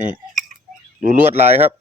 นี่ ดูลวดลายครับ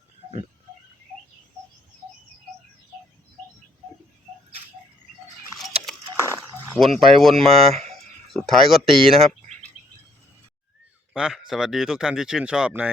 วนไปวนมาสุดท้ายก็ตีนะครับมาสวัสดีทุกท่านที่ชื่นชอบใน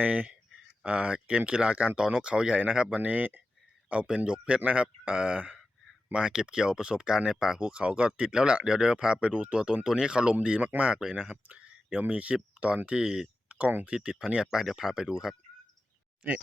เกมกีฬาการต่อนกเขาใหญ่นะครับ วันนี้เอาเป็นหยกเพชรนะครับมาเก็บเกี่ยวประสบการณ์ในป่าภูเขาก็ติดแล้วล่ะเดี๋ยวเดี๋ยวพาไปดูตัวตนตัวนี้เขาลมดีมาก ๆเลยนะครับ เดี๋ยวมีคลิปตอนที่ กล้องที่ติดพะเนียดไปเดี๋ยวพาไปดูครับ นี่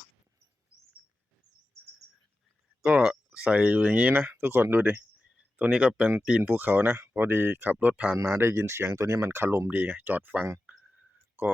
ก็ใส่อยู่อย่างนี้นะทุกคนดูดิตัวนี้ก็เป็นตีนภูเขานะ พอดีขับรถผ่านมาได้ยินเสียงตัวนี้มันคารมดีไงจอดฟัง ก็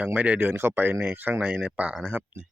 ยังไม่ได้เดินเข้าไปในข้างในในป่านะครับนี่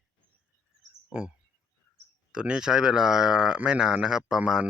โอ้ตัวนี้ใช้เวลาไม่นานนะครับ ประมาณ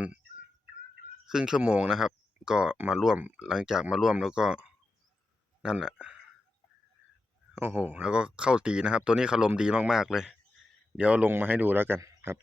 ครึ่งชั่วโมงนะครับ ก็มาร่วมหลังจากมาร่วมแล้วก็นั่นแหละ โอ้โห แล้วก็เข้าตีนะครับ ตัวนี้คารมดีมากๆเลย เดี๋ยวลงมาให้ดูแล้วกันครับ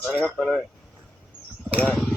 ไปเลยครับ ไปเลยไปเลย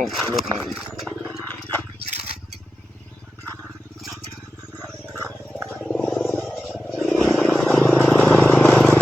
โอ้รถมาอีก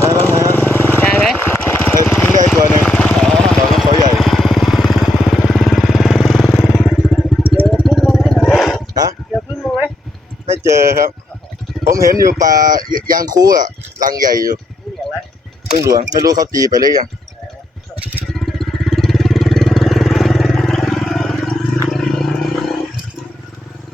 ได้แล้วนะได้ไหมเอ้ยขึ้นได้ตัวหนึงต่อนกเขาใหญ่เจอพึ่งลงไหมฮะเจอพึ่งลงไหมไม่เจอครับ ผมเห็นอยู่ป่ายางคูอะ รังใหญ่อยู่ พึ่งหลงไหมพึ่งหลวง ไม่รู้เขาตีไปหรือยัง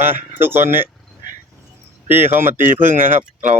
มาทุกคนนี่พี่เขามาตีพึ่งนะครับ เรา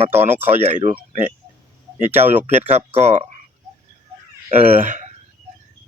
มาต่อนกเขาใหญ่ดูนี่นี่เจ้าหยกเพชรครับ ก็ เออ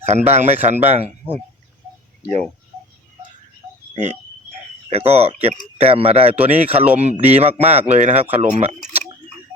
ขันบ้างไม่ขันบ้างโอ้ยเยี่ยวนี่ แต่ก็เก็บแต้มมาได้ ตัวนี้คารมดีมาก ๆ เลยนะครับคารมอะ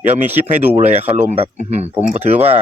เดี๋ยวมีคลิปให้ดูเลยอะคารมแบบผมถือว่า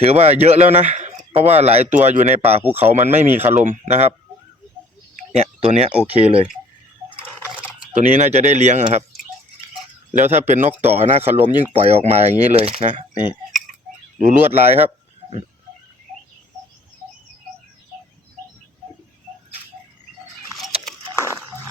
ถือว่าเยอะแล้วนะ เพราะว่าหลายตัวอยู่ในป่าภูเขามันไม่มีคารมนะครับ เนี่ยตัวเนี้ยโอเคเลย ตัวนี้น่าจะได้เลี้ยงอะครับ แล้วถ้าเป็นนกต่อนะคารมยิ่งปล่อยออกมาอย่างนี้เลยนะนี่ ดูลวดลายครับ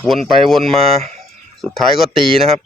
วนไปวนมาสุดท้ายก็ตีนะครับ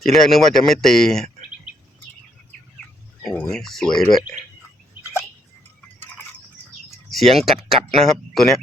ที่แรกนึกว่าจะไม่ตี โอ้ยสวยด้วย เสียงกัดกัดนะครับตัวเนี้ย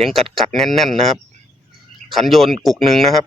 สียงกัดกัดแน่น ๆ นะครับ ขันโยนกุกหนึ่งนะครับ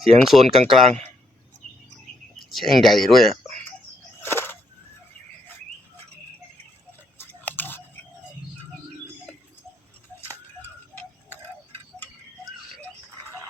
เสียงโซนกลางๆแช่งใหญ่ด้วย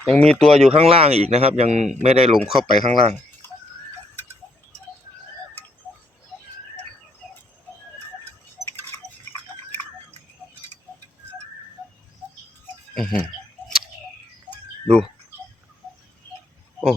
ยังมีตัวอยู่ข้างล่างอีกนะครับ ยังไม่ได้ลงเข้าไปข้างล่าง อือหือ ดู โอ้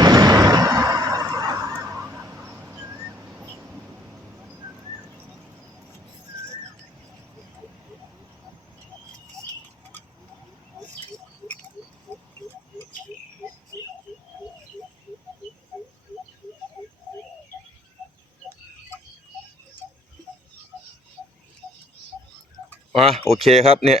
โหมาโอเคครับเนี่ย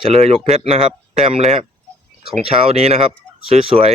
เฉลยหยกเพชรนะครับ แต้มแรกของเช้านี้นะครับ สวย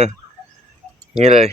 ๆนี่เลย